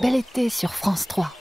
Bel été sur France 3.